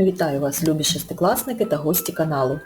Вітаю вас, любі шестикласники та гості каналу.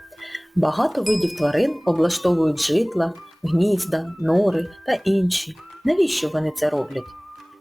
Багато видів тварин облаштовують житла, гнізда, нори та інші. Навіщо вони це роблять?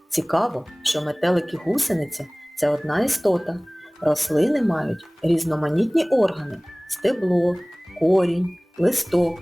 Цікаво, що метелики гусениці – це одна істота. Рослини мають різноманітні органи – стебло, корінь, листок.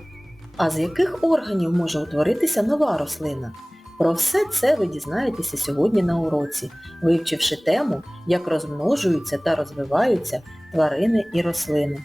А з яких органів може утворитися нова рослина? Про все це ви дізнаєтеся сьогодні на уроці, вивчивши тему, як розмножуються та розвиваються тварини і рослини.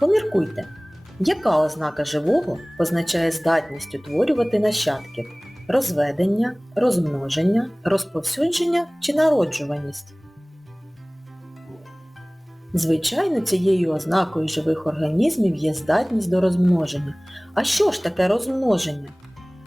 Поміркуйте, яка ознака живого позначає здатність утворювати нащадків? Розведення, розмноження, розповсюдження чи народжуваність? Звичайно, цією ознакою живих організмів є здатність до розмноження. А що ж таке розмноження?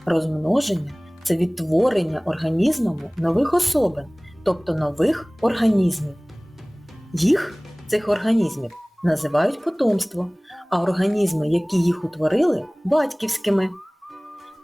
Розмноження – це відтворення організмами нових особин, тобто нових організмів. Їх, цих організмів, називають потомство, а організми, які їх утворили, батьківськими.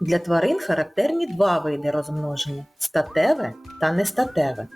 Для тварин характерні два види розмноження – статеве та нестатеве.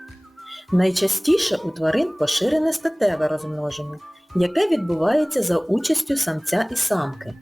Найчастіше у тварин поширене статеве розмноження, яке відбувається за участю самця і самки.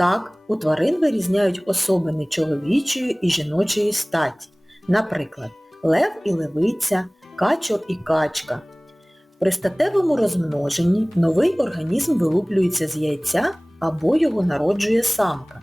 Так, у тварин вирізняють особини чоловічої і жіночої статі. Наприклад, лев і левиця, качур і качка. При статевому розмноженні новий організм вилуплюється з яйця або його народжує самка.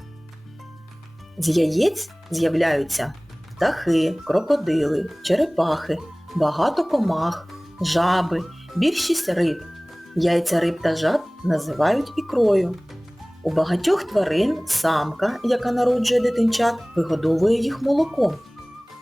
З яєць з'являються птахи, крокодили, черепахи, багато комах, жаби, більшість риб. Яйця риб та жаб називають ікрою. У багатьох тварин самка, яка народжує дитинчат, вигодовує їх молоком.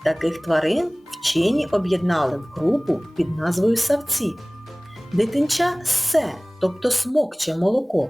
Таких тварин вчені об'єднали в групу під назвою савці. Дитинча ссе, тобто смокче молоко.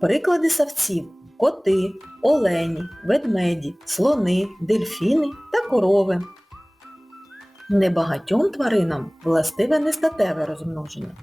Приклади савців – коти, олені, ведмеді, слони, дельфіни та корови. Небагатьом тваринам властиве нестатеве розмноження,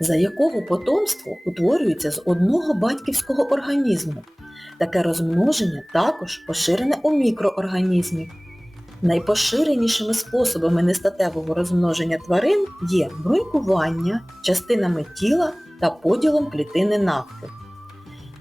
за якого потомство утворюється з одного батьківського організму. Таке розмноження також поширене у мікроорганізмів. Найпоширенішими способами нестатевого розмноження тварин є брунькування частинами тіла та поділом клітини навпіл.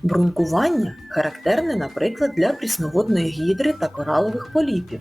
Брунькування характерне, наприклад, для прісноводної гідри та коралових поліпів.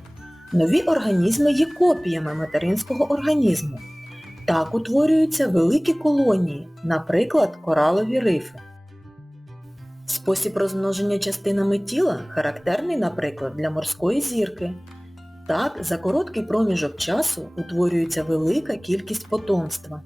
Нові організми є копіями материнського організму. Так утворюються великі колонії, наприклад, коралові рифи. Спосіб розмноження частинами тіла характерний, наприклад, для морської зірки. Так, за короткий проміжок часу утворюється велика кількість потомства.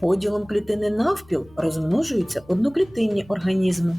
Поділом клітини навпіл розмножуються одноклітинні організми.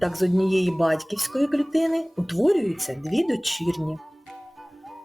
Так з однієї батьківської клітини утворюються дві дочірні.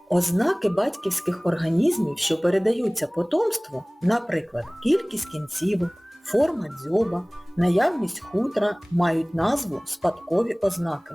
Ознаки батьківських організмів, що передаються потомству, наприклад, кількість кінцівок, форма дзьоба, наявність хутра, мають назву спадкові ознаки.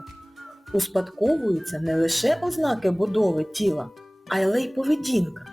Успадковуються не лише ознаки будови тіла, а й поведінка.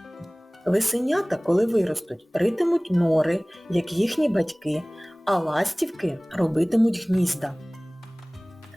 Лисенята, коли виростуть, ритимуть нори, як їхні батьки, а ластівки робитимуть гнізда.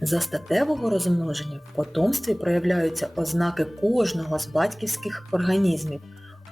За статевого розмноження в потомстві проявляються ознаки кожного з батьківських організмів.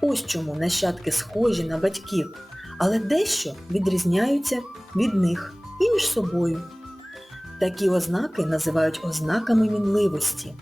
Ось чому нащадки схожі на батьків, але дещо відрізняються від них і між собою. Такі ознаки називають ознаками мінливості.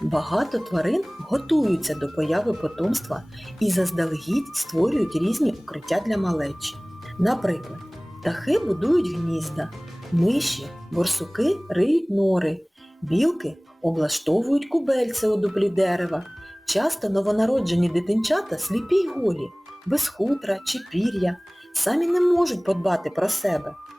Багато тварин готуються до появи потомства і заздалегідь створюють різні укриття для малечі. Наприклад, птахи будують гнізда, миші, борсуки риють нори, білки облаштовують кубельце у дуплі дерева. Часто новонароджені дитинчата сліпі й голі, без хутра чи пір'я, самі не можуть подбати про себе,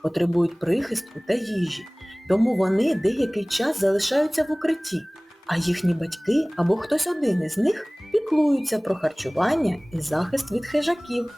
потребують прихистку та їжі, тому вони деякий час залишаються в укритті, а їхні батьки або хтось один із них піклуються про харчування і захист від хижаків.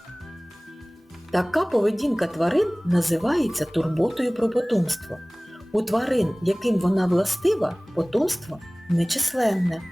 Така поведінка тварин називається турботою про потомство. У тварин, яким вона властива, потомство нечисленне.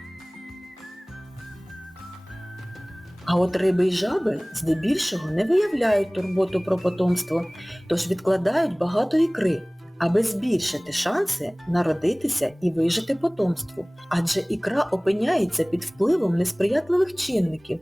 А от риби й жаби здебільшого не виявляють турботу про потомство, тож відкладають багато ікри, аби збільшити шанси народитися і вижити потомству. Адже ікра опиняється під впливом несприятливих чинників.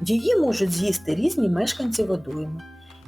Її можуть з'їсти різні мешканці водойми.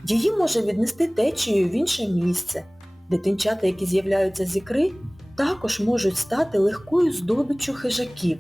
Її може віднести течією в інше місце. Дитинчата, які з'являються з ікри, також можуть стати легкою здобиччю хижаків.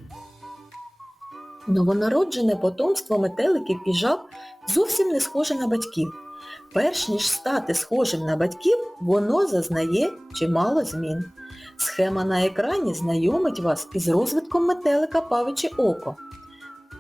Новонароджене потомство метеликів і жаб зовсім не схоже на батьків. Перш ніж стати схожим на батьків, воно зазнає чимало змін. Схема на екрані знайомить вас із розвитком метелика павиче око.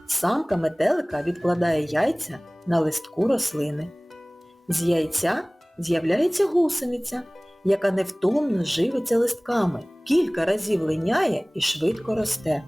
Самка метелика відкладає яйця на листку рослини. З яйця з'являється гусениця, яка невтомно живиться листками, кілька разів линяє і швидко росте.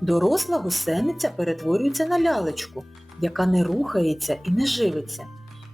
Доросла гусениця перетворюється на лялечку, яка не рухається і не живиться.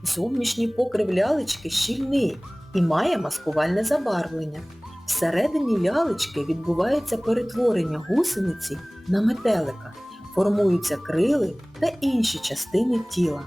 Зовнішній покрив лялечки щільний і має маскувальне забарвлення. Всередині лялечки відбувається перетворення гусениці на метелика, формуються крили та інші частини тіла.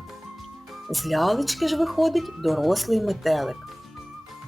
З лялечки ж виходить дорослий метелик.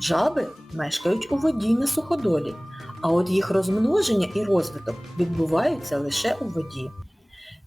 Жаби мешкають у воді на суходолі, а от їх розмноження і розвиток відбуваються лише у воді.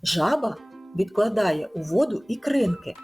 Жаба відкладає у воду ікринки.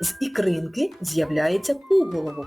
З ікринки з'являється пуголовок,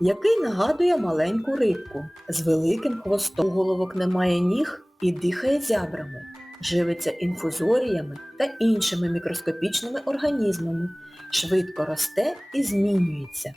який нагадує маленьку рибку з великим хвостом. Пуголовок не має ніг і дихає зябрами, живиться інфузоріями та іншими мікроскопічними організмами, швидко росте і змінюється.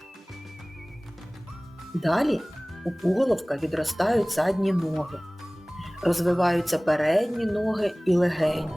Далі у пуголовка відростають задні ноги, розвиваються передні ноги і легені.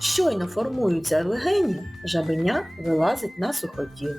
Щойно формуються легені, жабеня вилазить на суходіл.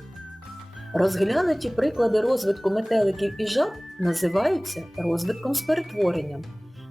Розглянуті приклади розвитку метеликів і жаб називаються розвитком з перетворенням.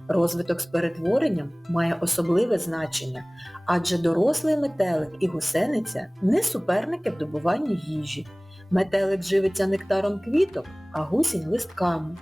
Розвиток з перетворенням має особливе значення, адже дорослий метелик і гусениця не суперники в добуванні їжі. Метелик живиться нектаром квіток, а гусінь листками.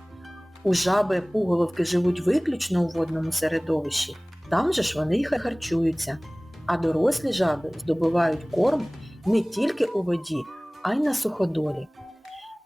У жаби пуголовки живуть виключно у водному середовищі, там же ж вони й харчуються. А дорослі жаби здобувають корм не тільки у воді, а й на суходолі.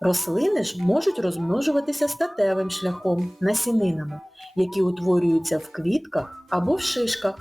Рослини ж можуть розмножуватися статевим шляхом, насінинами, які утворюються в квітках або в шишках,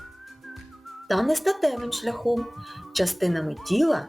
та нестатевим шляхом, частинами тіла,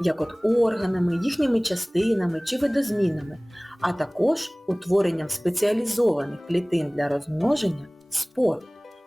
як от органами, їхніми частинами чи видозмінами, а також утворенням спеціалізованих клітин для розмноження спор,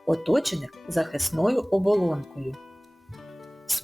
оточених захисною оболонкою.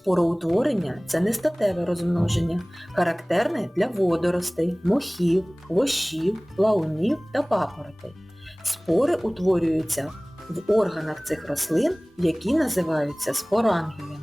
Спороутворення – це нестатеве розмноження, характерне для водоростей, мохів, хвощів, плаунів та папоротей. Спори утворюються в органах цих рослин, які називаються спорангіями.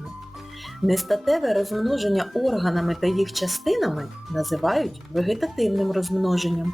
Нестатеве розмноження органами та їх частинами називають вегетативним розмноженням.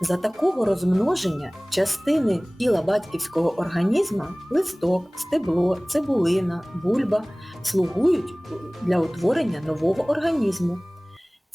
За такого розмноження частини тіла батьківського організму листок, стебло, цибулина, бульба слугують для утворення нового організму.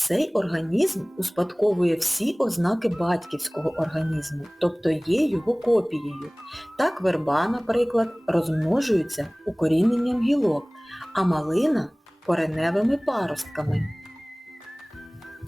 Цей організм успадковує всі ознаки батьківського організму, тобто є його копією. Так верба, наприклад, розмножується укоріненням гілок, а малина кореневими паростками.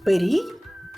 Пирій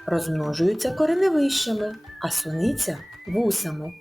розмножується кореневищами, а суниця вусами.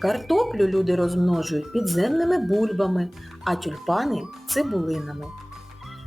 Картоплю люди розмножують підземними бульбами, а тюльпани цибулинами.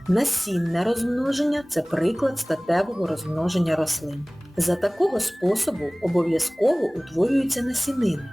Насінне розмноження – це приклад статевого розмноження рослин. За такого способу обов'язково утворюються насінини.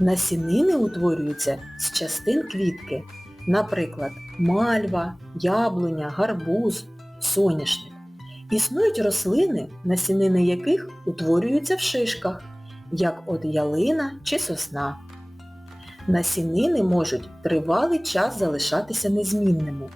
Насінини утворюються з частин квітки, наприклад, мальва, яблуня, гарбуз, соняшник. Існують рослини, насінини яких утворюються в шишках, як от ялина чи сосна. Насінини можуть тривалий час залишатися незмінними,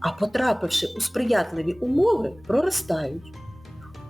а потрапивши у сприятливі умови, проростають.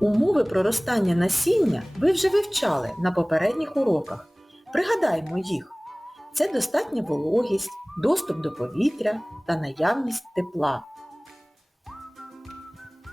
Умови проростання насіння ви вже вивчали на попередніх уроках. Пригадаймо їх. Це достатня вологість, доступ до повітря та наявність тепла.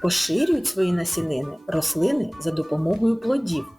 Поширюють свої насінини рослини за допомогою плодів.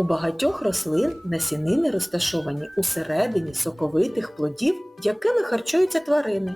У багатьох рослин насінини розташовані усередині соковитих плодів, якими харчуються тварини.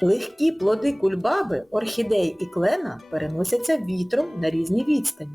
Легкі плоди кульбаби, орхідей і клена переносяться вітром на різні відстані.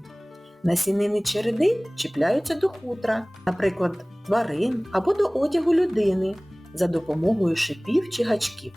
Насінини череди чіпляються до хутра, наприклад, тварин або до одягу людини за допомогою шипів чи гачків.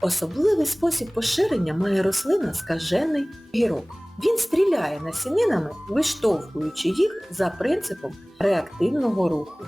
Особливий спосіб поширення має рослина скажений гірок. Він стріляє насінинами, виштовхуючи їх за принципом реактивного руху.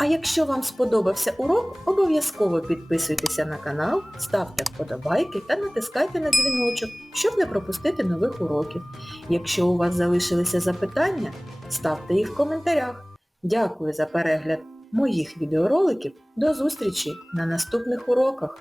А якщо вам сподобався урок, обов'язково підписуйтеся на канал, ставте вподобайки та натискайте на дзвіночок, щоб не пропустити нових уроків. Якщо у вас залишилися запитання, ставте їх в коментарях. Дякую за перегляд моїх відеороликів. До зустрічі на наступних уроках!